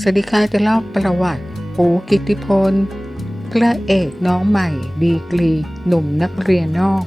สวัสดีค่ะจะเล่าประวัติปูกิติพลพระเอกน้องใหม่ดีกรีหนุ่มนักเรียนนอก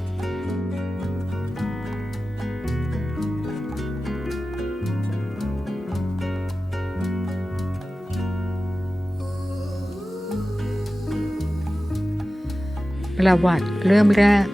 ประวัติเริ่มแรก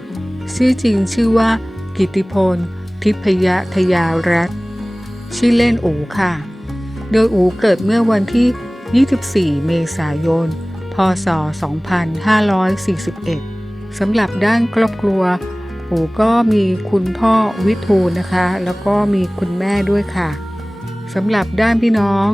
ชื่อจริงชื่อว่า กิติพล ทิพยทยารัตชื่อเล่นอูค่ะ โดยอูเกิดเมื่อวันที่ 24 เมษายน พศ 2541 สำหรับด้านครอบครัว อูก็มีคุณพ่อวิทูลนะคะ แล้วก็มีคุณแม่ด้วยค่ะ สำหรับด้านพี่น้อง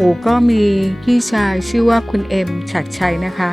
อูก็มีพี่ชายชื่อว่าคุณเอ็มฉัดชัยนะคะ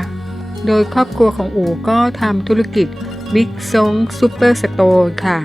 โดยครอบครัวของอูก็ทำธุรกิจบิ๊กซงซูเปอร์สโตร์ค่ะ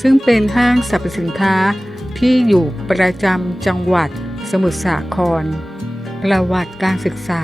ซึ่งเป็นห้างสรรพสินค้าที่อยู่ประจำจังหวัด สมุทรสาคร ประวัติการศึกษา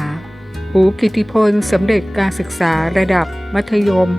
อูกิติพลสำเร็จการศึกษาระดับมัธยม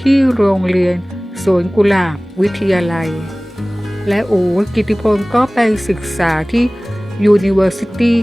ที่โรงเรียนสวนกุหลาบวิทยาลัย และอูกิติพลก็ไปศึกษาที่ University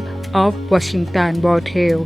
of Washington b o t e l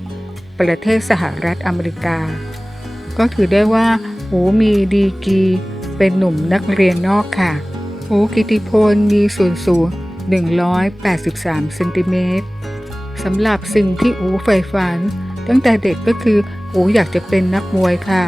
ประเทศสหรัฐอเมริกา ก็ถือได้ว่าอูมีดีกีเป็นหนุ่มนักเรียนนอกค่ะอูกิติพลมีส่วนสูง 183เซนติเมตรสำหรับสิ่งที่อูใฝ่ฝัน ตั้งแต่เด็กก็คืออูอยากจะเป็นนักมวยค่ะ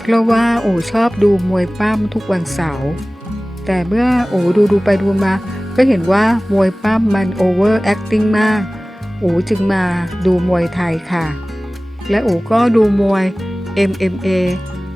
เพราะว่าอูชอบดูมวยปั้มทุกวันเสาร์แต่เมื่ออูดูดูไปดูมา ก็เห็นว่ามวยปั้มมันโอเวอร์แอคติ้งมากอูจึงมาดูมวยไทยค่ะ และอูก็ดูมวย MMA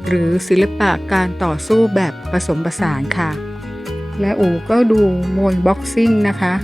หรือศิลปะการต่อสู้แบบผสมผสานค่ะ และอูก็ดูมวยบ็อกซิ่งนะคะ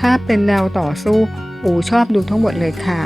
ถ้าเป็นแนวต่อสู้อูชอบดูทั้งหมดเลยค่ะ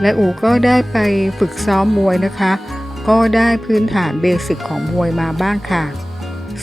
และอูก็ได้ไปฝึกซ้อมมวยนะคะ ก็ได้พื้นฐานเบสิกของมวยมาบ้างค่ะ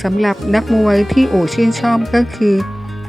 สำหรับนักมวยที่อูชื่นชอบก็คือ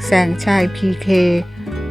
แสงชัยพีเค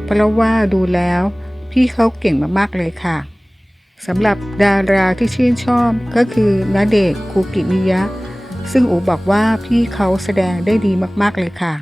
เพราะว่าดูแล้วพี่เขาเก่งมากๆเลยค่ะสำหรับดาราที่ชื่นชอบก็คือณเดชคูกิมิยะ ซึ่งอูบอกว่าพี่เขาแสดงได้ดีมากๆเลยค่ะ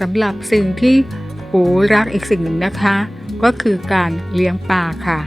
สำหรับสิ่งที่อูรักอีกสิ่งหนึ่งนะคะ ก็คือการเลี้ยงปลาค่ะ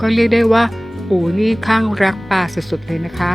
ก็เรียกได้ว่าอูนี่ข้างรักปลาสุดๆเลยนะคะ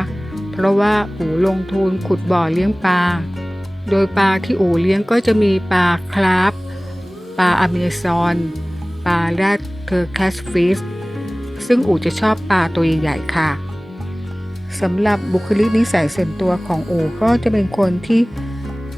เพราะว่าอูลงทุนขุดบ่อเลี้ยงปลา โดยปลาที่อูเลี้ยงก็จะมีปลาคราฟปลาอเมซอนปลาแรดเทอร์แคสฟิสซึ่งอูจะชอบปลาตัวใหญ่ๆค่ะ สำหรับบุคลิกนิสัยส่วนตัวของอูก็จะเป็นคนที่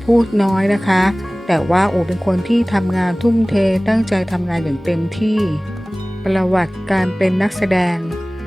พูดน้อยนะคะ แต่ว่าอูเป็นคนที่ทำงานทุ่มเทตั้งใจทำงานอย่างเต็มที่ ประวัติการเป็นนักแสดง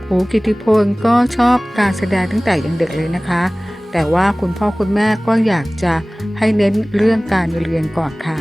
อูกิติพลก็ชอบการแสดงตั้งแต่ยังเด็กเลยนะคะ แต่ว่าคุณพ่อคุณแม่ก็อยากจะให้เน้นเรื่องการเรียนก่อนค่ะ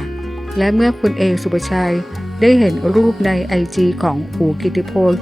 และเมื่อคุณเอสุปชัยได้เห็นรูปใน IG ของอูกิติพล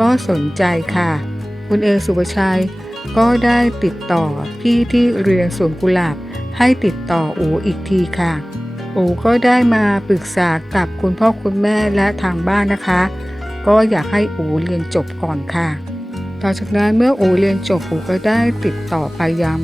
ก็สนใจค่ะ คุณเอสุปชัย ก็ได้ติดต่อพี่ที่เรียนสวนกุหลาบให้ติดต่ออูอีกทีค่ะอูก็ได้มาปรึกษากับคุณพ่อคุณแม่และทางบ้านนะคะ ก็อยากให้อูเรียนจบก่อนค่ะ ต่อจากนั้นเมื่ออูเรียนจบอูก็ได้ติดต่อไปยัง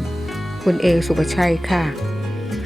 คุณเอสุปชัยค่ะ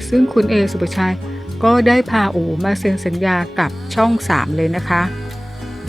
ซึ่งคุณเอสุปชัยก็ได้พาอูมาเซ็นสัญญากับช่อง 3 เลยนะคะ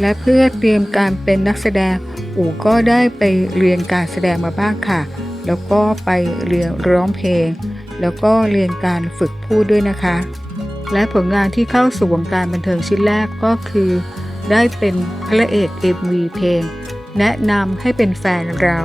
และเพื่อเตรียมการเป็นนักแสดง อูก็ได้ไปเรียนการแสดงมาบ้างค่ะ แล้วก็ไปเรียนร้องเพลง แล้วก็เรียนการฝึกพูดด้วยนะคะ และผลงานที่เข้าสู่วงการบันเทิงชิ้นแรกก็คือ ได้เป็นพระเอก MV เพลง แนะนำให้เป็นแฟนเรา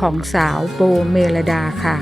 ของสาวโบเมลดาค่ะ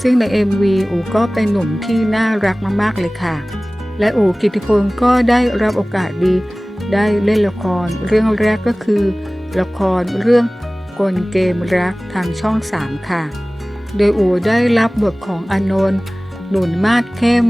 ซึ่งใน MV อูก็เป็นหนุ่มที่น่ารักมากๆเลยค่ะ และอูกิติพลก็ได้รับโอกาสดี ได้เล่นละครเรื่องแรกก็คือ ละครเรื่องกลเกมรักทางช่อง 3 ค่ะ โดยอูได้รับบทของอานนท์หนุนมาดเข้ม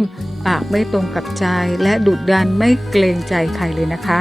ปากไม่ตรงกับใจและดุดันไม่เกรงใจใครเลยนะคะ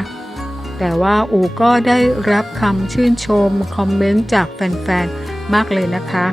แต่ว่าอูก็ได้รับคำชื่นชม คอมเมนต์จากแฟนๆ มากเลยนะคะ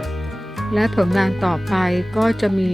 และผลงานต่อไปก็จะมี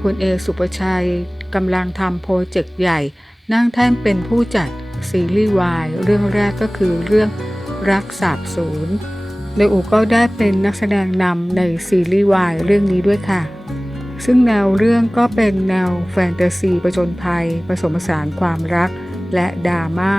คุณเอสุปชัยกำลังทำโปรเจกต์ใหญ่ นั่งแท่นเป็นผู้จัดซีรีส์วายเรื่องแรกก็คือเรื่อง รักสาบสูญโดยอูก็ได้เป็นนักแสดงนำในซีรีส์วายเรื่องนี้ด้วยค่ะ ซึ่งแนวเรื่องก็เป็นแนวแฟนตาซีประจนภัย ผสมผสานความรักและดราม่า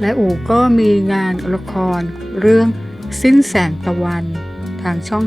และอูก็มีงานละครเรื่องสิ้นแสงตะวันทางช่อง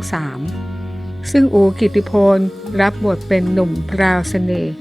3ซึ่งอูกิติพลรับบทเป็นหนุ่มพราวเสน่ห์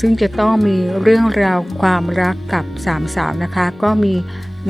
ซึ่งจะต้องมีเรื่องราวความรักกับสามสาวนะคะ ก็มี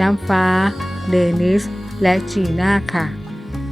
น้ำฟ้า เดนิส และจีน่าค่ะ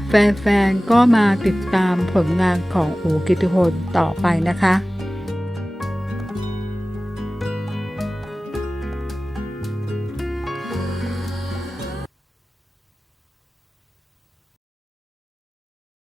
แฟนๆ ก็มาติดตามผลงานของอูกิติพลต่อไปนะคะ